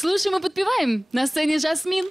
Слушаем и подпеваем. На сцене Жасмин.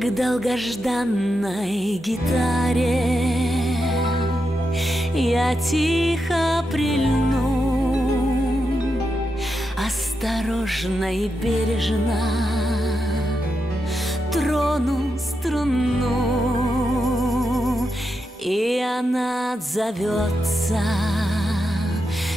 К долгожданной гитаре. Я тихо прильну Осторожно и бережно Трону струну И она отзовется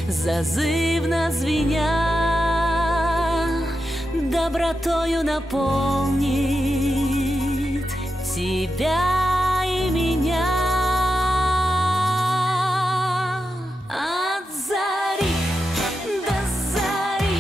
Зазывно звеня Добротою наполнит тебя и меня От зари до зари,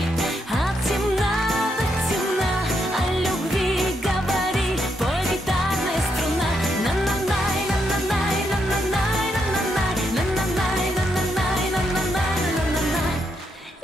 от темна до темна, о любви говори, пой гитарная струна. На-на-най, на-на-най, на-на-най, на-на-най, на-на-най, на-на-най, на-на-най, на-на-най.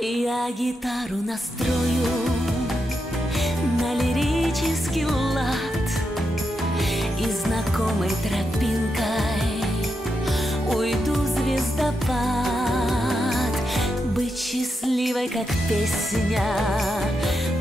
Я гитару настрою на лирический лад знакомой тропинкой. Уйду звездопад. Быть счастливой, как песня,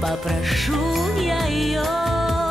попрошу я ее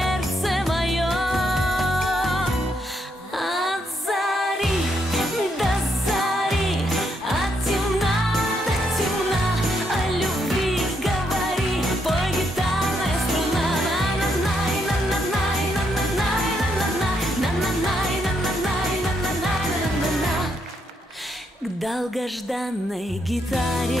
К долгожданной гитаре.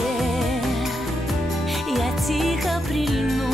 Я тихо прильну,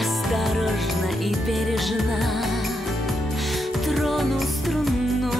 осторожно и бережно трону струну.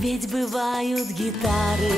Ведь бывают гитары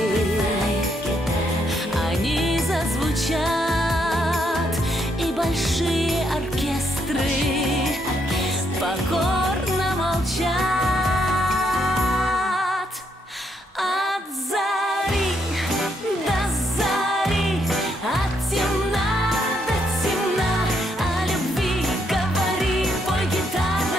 Они зазвучат И большие оркестры